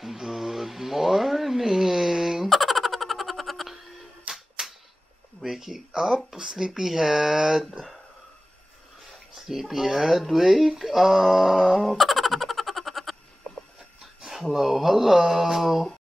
Good morning. Waking up, sleepyhead. Sleepyhead, wake up. Hello, hello.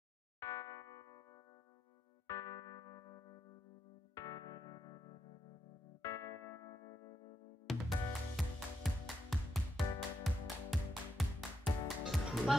Good.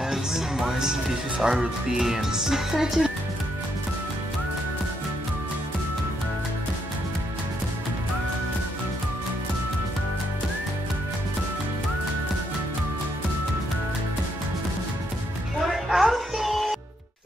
Every morning, this is our routine.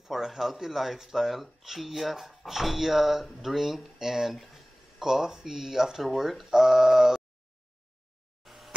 For a healthy lifestyle, chia, chia drink and coffee after work. Uh,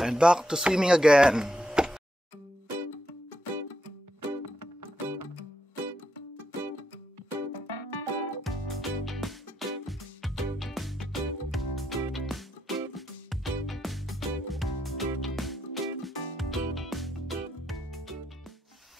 and back to swimming again.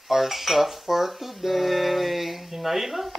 Our chef for today. Uh, Hinay lang.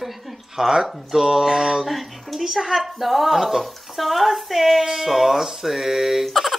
Hot dog. Hindi siya hotdog. Ano to? Sausage. Sausage.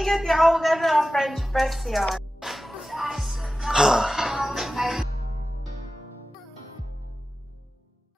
Dali yun, di ako gano'n French press yun.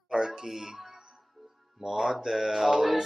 Turkey. Model.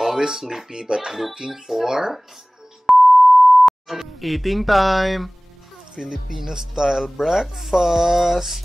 Always sleepy but looking for eating time. Filipino style breakfast.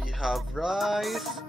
We have rice,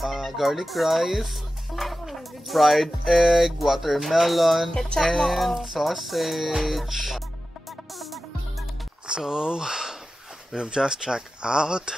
uh, garlic rice, fried egg, watermelon, Ketchup and oh. sausage. So, we've just checked out.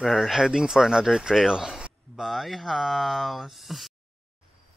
We're heading for another trail. Bye house.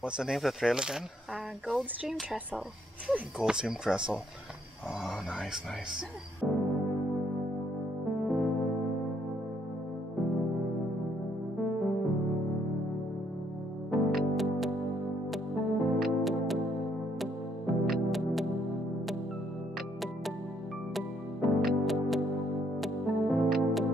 What's the name of the trail again? Uh, Goldstream Trestle. Goldstream Trestle. Oh, nice, nice.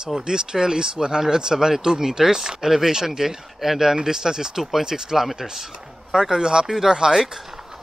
So this trail is 172 meters elevation gain and then distance is 2.6 kilometers. Mark, are you happy with our hike?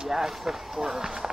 Yes, of course.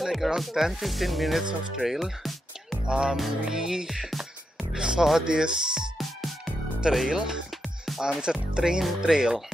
Like around 10-15 minutes of trail, um, we saw this trail. Um, it's a train trail.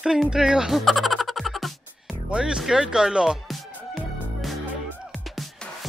Train trail. Why are you scared, Carlo?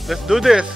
Let's do this.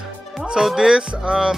So this um,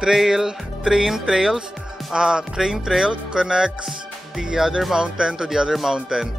trail, train trails, uh, train trail connects the other mountain to the other mountain.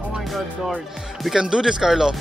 Oh my god, George. We can do this, Carlo.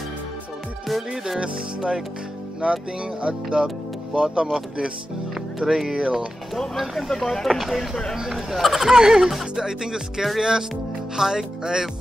So literally, there's like nothing at the bottom of this trail. Don't mention the bottom, James, or I'm gonna die. It's the- I think the scariest hike I've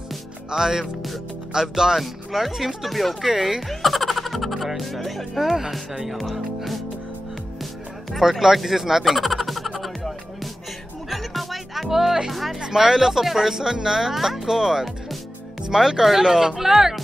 I've I've done. Clark seems to be okay. Parang sorry. I'm sorry ako. For Clark, this is nothing. Smile of a person na takot. Smile, Carlo. Clark!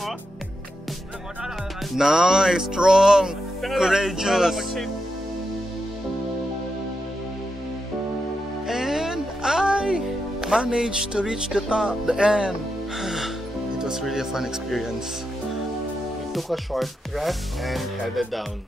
Nice, strong, courageous. And I managed to reach the top, the end. It was really a fun experience. We took a short rest and headed down.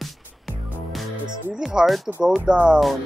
It's really hard to go down.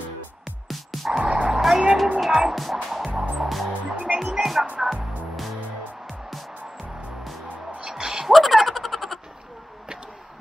Ayun yung yan. Hinahinay lang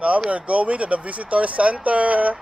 Now we are going to the visitor center.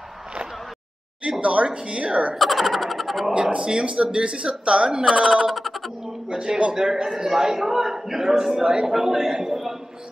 It's dark here. It seems that this is a tunnel. Oh. there is light. There is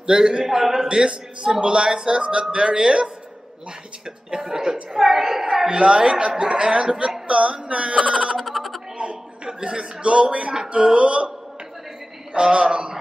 There, this symbolizes that there is light at the end of the tunnel. This is going to um,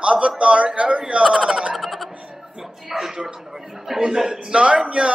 Avatar area. Narnia!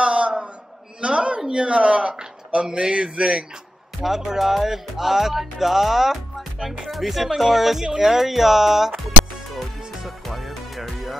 Narnia! Amazing! Have arrived at the visitors area. So this is a quiet area.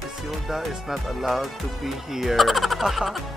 Isilda is not allowed to be here.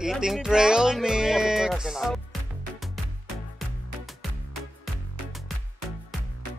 Eating trail mix.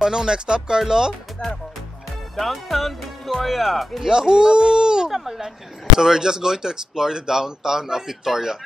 Anong next stop, Carlo? Downtown Victoria. Yahoo! So we're just going to explore the downtown of Victoria.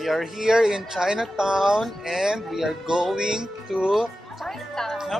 We are here in Chinatown and we are going to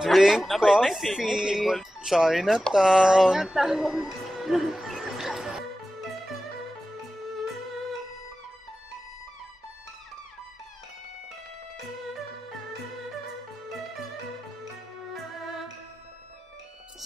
drink coffee. Chinatown.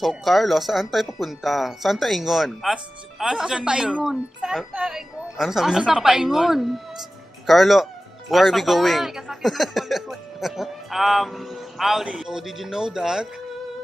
So Carlos, saan tayo papunta? Saan tayo ingon? Ask, ask Asa Janil. paingon? Ano sabi Asa niyo? sa paingon? Carlo, where are we going? Um, Ali. Oh, did you know that?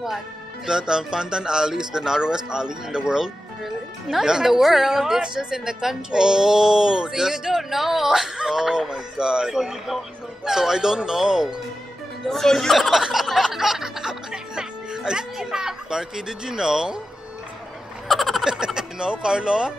What? That um, Fantan Alley is the narrowest alley in the world? Really? Not Yeah. in the world, it's just in the country. Oh, so you just, don't know. oh my god. So you don't know. So I don't know. So you I, Sparky, did you know? you know, Carlo?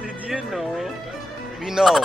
Did you know? We know.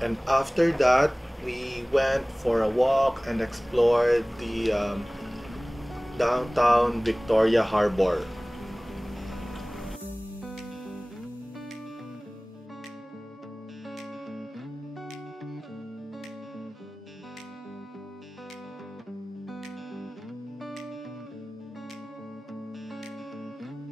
And after that, we went for a walk and explored the um, downtown Victoria Harbor.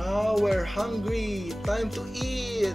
Now we're hungry. Time to eat.